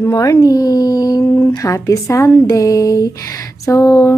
good morning! Happy Sunday! So,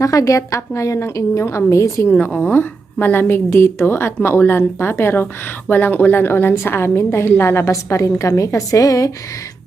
naka-get up ngayon ng inyong amazing noo. Malamig dito at maulan pa pero walang ulan-ulan sa amin dahil lalabas pa rin kami kasi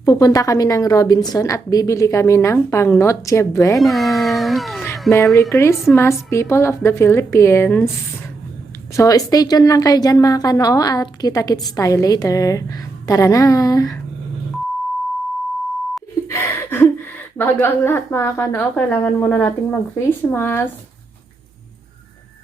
pupunta kami ng Robinson at bibili kami ng pang Noche Buena. Merry Christmas people of the Philippines! So, stay tuned lang kayo dyan mga kanoo at kita-kits tayo later. Tara na! Bago ang lahat mga kanoo, kailangan muna nating mag-face mask.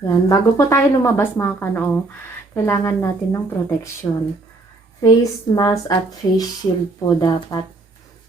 Yan, bago po tayo lumabas mga kanoo, kailangan natin ng protection. Face mask at face shield po dapat.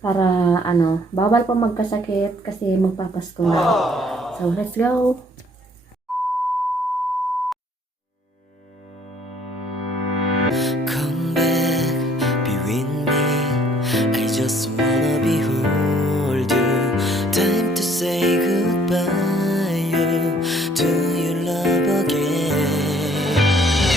Para ano, bawal po magkasakit kasi magpapasko na. So, let's go!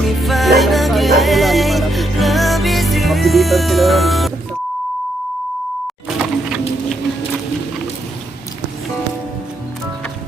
Me find again. Love is you.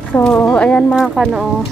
So, ayan mga kanoo.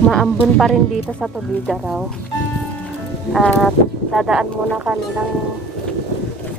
Maambon pa rin dito sa Tubigaraw. At dadaan muna kami ng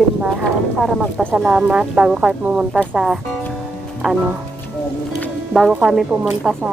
simbahan para magpasalamat bago kayo pumunta sa ano bago kami pumunta sa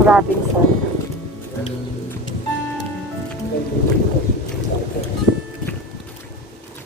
Robinson.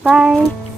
Bye!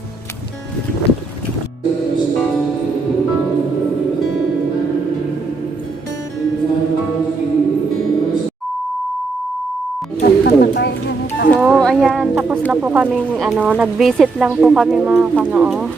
Tapos na po kaming, ano, nag-visit lang po kami mga kanoo.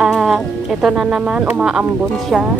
At ito na naman, umaambon siya.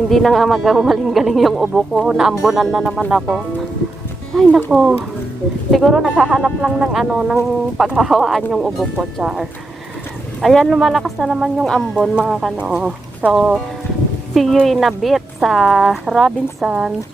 Hindi na nga magaling-galing yung ubo ko, naambunan na naman ako. Ay, nako. Siguro naghahanap lang ng, ano, ng paghahawaan yung ubo ko, char. Ayan, lumalakas na naman yung ambon, mga kanoo. So, see you in a bit sa Robinson.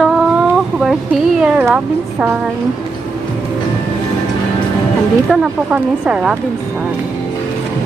So, we're here, Robinson. Andito na po kami sa Robinson.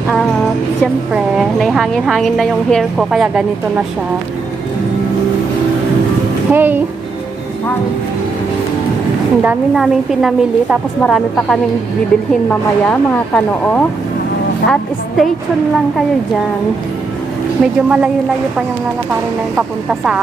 At, siyempre, naihangin-hangin na yung hair ko, kaya ganito na siya. Hey! Ang dami naming pinamili, tapos marami pa kaming bibilhin mamaya, mga kanoo. At stay tuned lang kayo dyan. Medyo malayo-layo pa yung lalakarin na yung papunta sa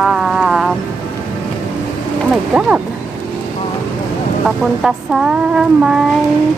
my God. Papunta sa may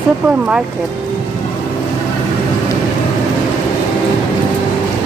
supermarket.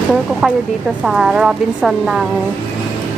Sure ko kayo dito sa Robinson ng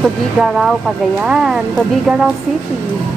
Tubigaraw, Cagayan. Tubigaraw City.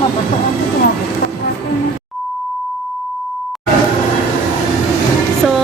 So,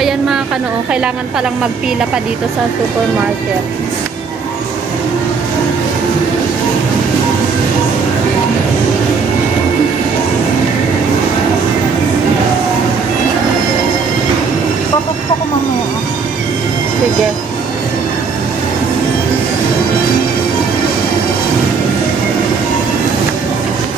ayan mga kanoo, kailangan palang magpila pa dito sa supermarket.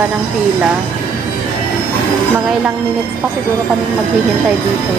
Haba ng pila. Mga ilang minutes pa siguro kami maghihintay dito.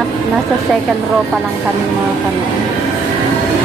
Na nasa second row pa lang kami mga kami.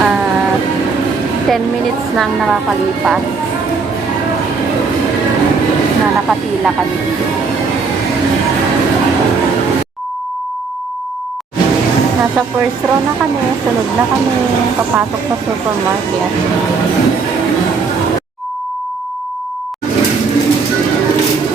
At 10 minutes na ang nakakalipas na nakapila kami. Nasa first row na kami. Sunod na kami. Papasok sa supermarket.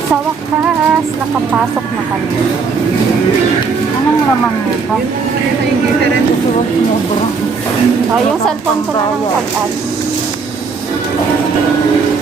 Sa wakas, nakapasok na kami. Anong laman nito? Susunod sobra. Oh, yung cellphone ko na lang pag-add.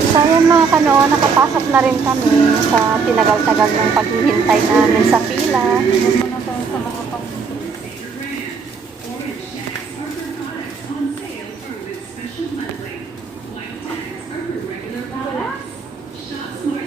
So, yun mga kanoo, nakapasok na rin kami sa tinagal-tagal ng paghihintay namin sa pila. Doon muna tayo sa mga pang...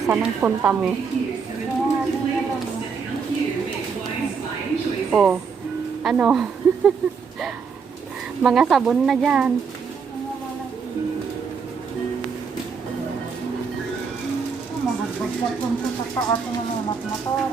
Saan ang punta mo? Oh, ano? Mga sabon na dyan. Mahagbagdag kung sa taas ng mga motor.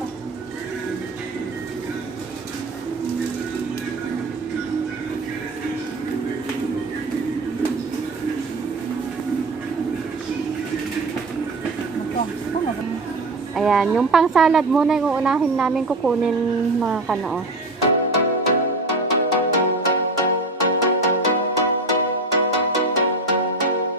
Ayan, yung pang salad muna yung uunahin namin kukunin mga kanoo.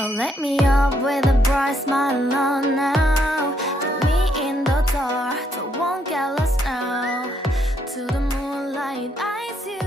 Oh, let me up with a bright smile on now. Put me in the dark, so won't get lost now. To the moonlight, eyes you.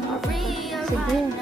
Maria right.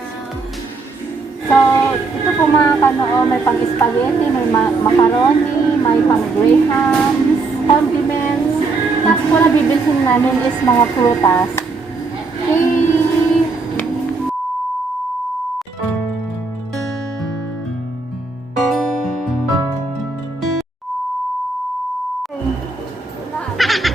So, ito po mga kanoo, may pang spaghetti, may ma- macaroni, may pang grahams, condiments. Tapos po na bibilhin namin is mga prutas.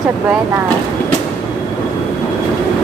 Noche Buena.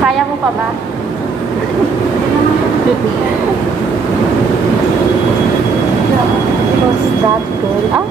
Kaya mo pa ba? Who's that girl? Ah?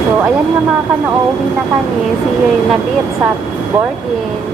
So, ayan nga mga kanoo, uwi na kami. Si Nabit sa boarding.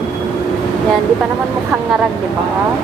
Yan, di pa naman mukhang ngarag, di ba?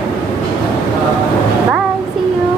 Bye! See you!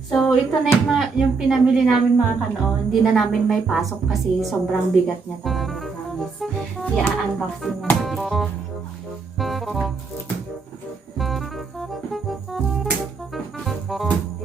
So, ito na yung, yung pinamili namin mga kanoo. Hindi na namin may pasok kasi sobrang bigat niya talaga. Promise. I-unboxing na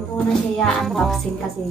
ko na siya i-unboxing kasi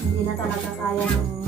hindi na talaga kaya ng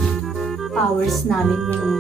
powers namin yung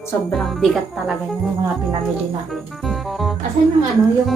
sobrang bigat talaga ng mga pinamili namin. Asan yung ano, yung,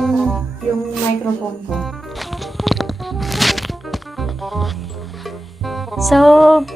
yung microphone ko? So,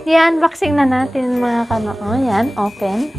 i-unboxing na natin mga kano. Oh, yan, open.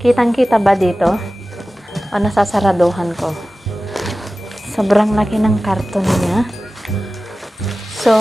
Kitang-kita ba dito? O nasasaraduhan ko? Sobrang laki ng karton niya. So,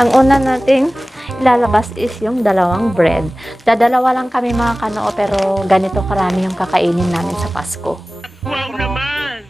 ang una nating ilalabas is yung dalawang bread. Dadalawa lang kami mga kanoo pero ganito karami yung kakainin namin sa Pasko. Wow naman!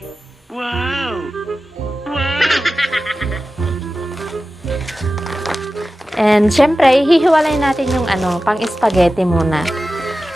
Wow! And syempre, hihiwalay natin yung ano, pang spaghetti muna.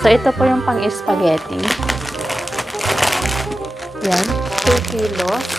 So, ito po yung pang spaghetti. Yan, 2 kilos.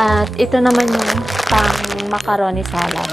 At ito naman yung pang macaroni salad.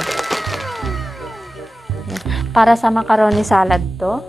Para sa macaroni salad to,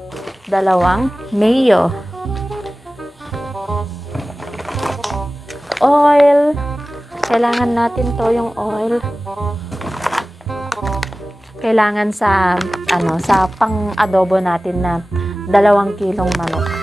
dalawang mayo. Oil. Kailangan natin to yung oil. Kailangan sa ano sa pang adobo natin na dalawang kilong manok.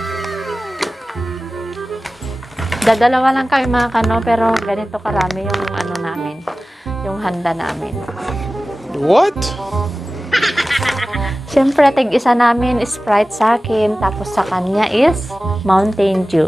Dadalawa lang kami mga kano, pero ganito karami yung ano namin, yung handa namin. What? Siyempre, tig isa namin Sprite sa akin, tapos sa kanya is Mountain Dew.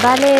Bale,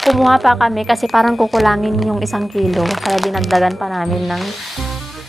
kumuha pa kami kasi parang kukulangin yung isang kilo. Kaya dinagdagan pa namin ng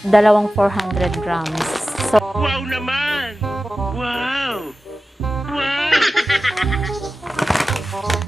dalawang 400 grams. So, Wow naman! Wow! Wow!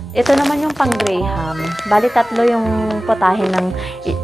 ito naman yung pang Graham. Bali tatlo yung potahe ng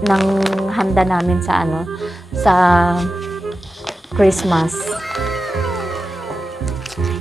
ng handa namin sa ano sa Christmas.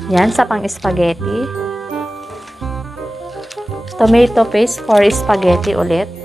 Yan sa pang spaghetti. Tomato paste for spaghetti ulit.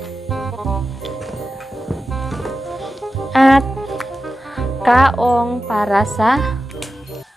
Kaong para sa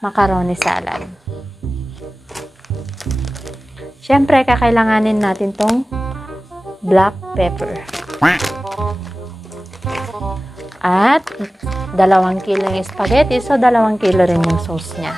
macaroni salad. Siyempre, kakailanganin natin tong black pepper. At dalawang kilo yung spaghetti, so dalawang kilo rin yung sauce niya.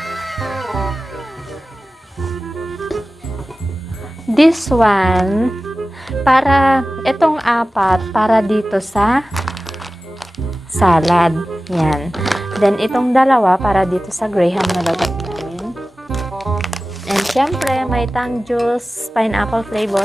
This one, para, itong apat, para dito sa salad. Yan. Then, itong dalawa, para dito sa graham na gagawin namin. And syempre, may tang juice, pineapple flavor.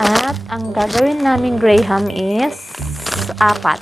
At ang gagawin namin graham is apat.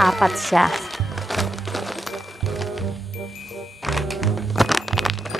Apat siya.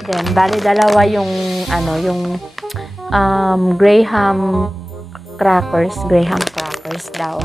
Then, bali dalawa yung ano, yung um, graham crackers, graham crackers daw.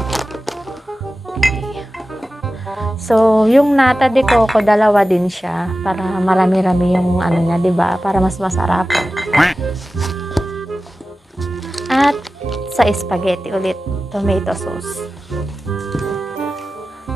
So, yung nata de coco, dalawa din siya para marami-rami yung ano niya, 'di ba? Para mas masarap. At sa spaghetti ulit, tomato sauce.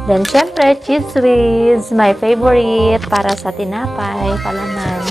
Then, syempre, cheese whiz, my favorite, para sa tinapay, palaman.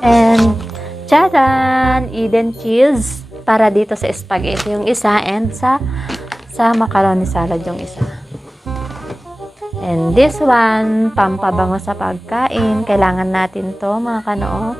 And, charan, Eden cheese, para dito sa spaghetti yung isa, and sa sa macaroni salad yung isa. And this one, pampabango sa pagkain. Kailangan natin to mga kanoo.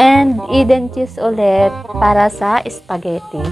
And Eden cheese ulit para sa spaghetti.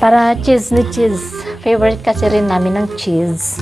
Para cheese ni cheese. Favorite kasi rin namin ng cheese.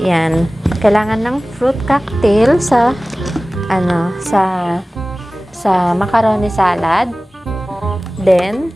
Yan. Kailangan ng fruit cocktail sa ano, sa sa macaroni salad. Then,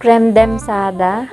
creme demsada.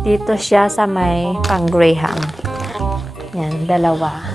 Dito siya sa may pang graham. Yan, dalawa.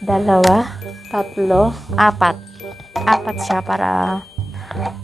Dalawa, tatlo, apat. Apat siya para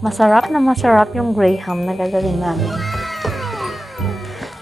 masarap na masarap yung graham na gagawin namin.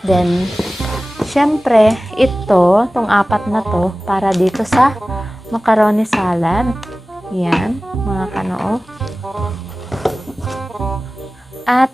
Then, syempre, ito, tong apat na to, para dito sa macaroni salad. Yan, mga kanoo. At,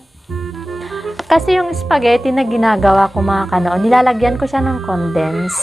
kasi yung spaghetti na ginagawa ko mga kanoo, nilalagyan ko siya ng condense.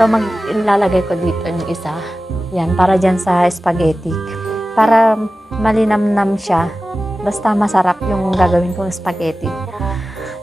So, mag ilalagay ko dito yung isa. Yan, para dyan sa spaghetti. Para malinamnam siya. Basta masarap yung gagawin kong spaghetti.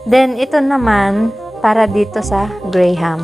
Then, ito naman, para dito sa graham.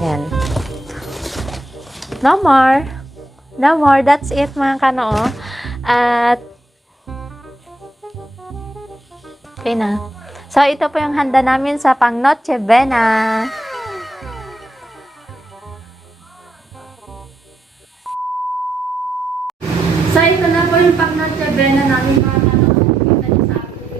Yan. No more. No more. That's it, mga kanoo. At, okay na. So, ito po yung handa namin sa pang Noche Buena.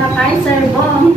Para kay Sir Bong.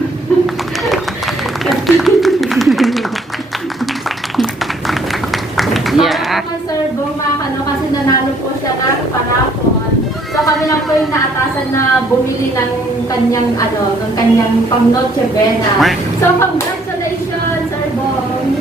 Yeah. Para kay Sir Bong mga kano kasi nanalo po siya ng panapon. So kami lang po yung naatasan na bumili ng kanyang ano, ng kanyang pang Noche Buena. So congratulations Sir Bong.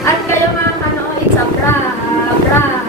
At kayo mga kano, it's a prank. Prank.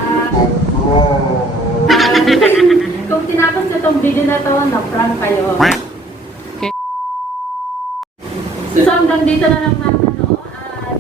Kung tinapos nyo tong video na to, na-prank kayo. So hanggang dito na lang mga kano. At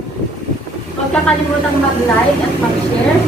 huwag kakalimutan mag-like at mag-share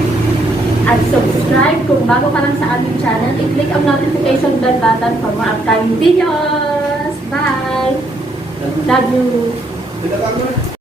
at subscribe kung bago ka lang sa aming channel. I-click ang notification bell button for more upcoming videos. Bye! Love you!